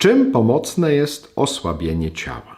czym pomocne jest osłabienie ciała?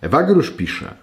Ewagrusz pisze: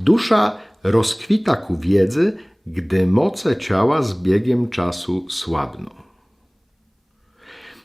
Dusza rozkwita ku wiedzy, gdy moce ciała z biegiem czasu słabną.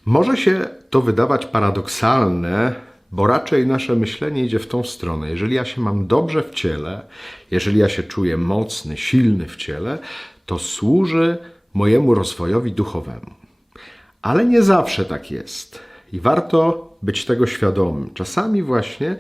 Może się to wydawać paradoksalne, bo raczej nasze myślenie idzie w tą stronę. Jeżeli ja się mam dobrze w ciele, jeżeli ja się czuję mocny, silny w ciele, to służy mojemu rozwojowi duchowemu. Ale nie zawsze tak jest. I warto być tego świadomym. Czasami właśnie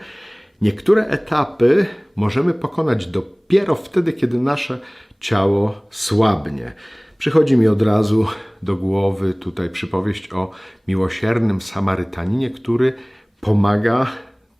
niektóre etapy możemy pokonać dopiero wtedy, kiedy nasze ciało słabnie. Przychodzi mi od razu do głowy tutaj przypowieść o miłosiernym Samarytaninie, który pomaga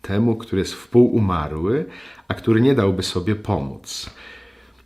temu, który jest wpółumarły, a który nie dałby sobie pomóc.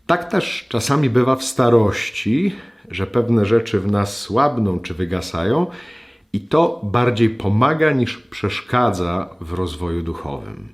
Tak też czasami bywa w starości, że pewne rzeczy w nas słabną czy wygasają, i to bardziej pomaga niż przeszkadza w rozwoju duchowym.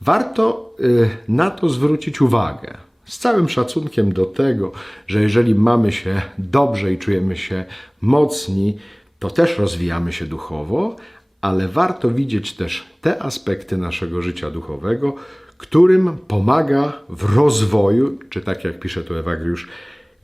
Warto y, na to zwrócić uwagę. Z całym szacunkiem do tego, że jeżeli mamy się dobrze i czujemy się mocni, to też rozwijamy się duchowo, ale warto widzieć też te aspekty naszego życia duchowego, którym pomaga w rozwoju, czy tak jak pisze tu Ewagriusz,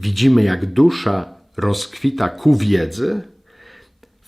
widzimy jak dusza rozkwita ku wiedzy,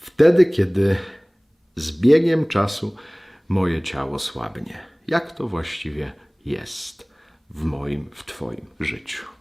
wtedy kiedy z biegiem czasu moje ciało słabnie. Jak to właściwie jest w moim, w Twoim życiu?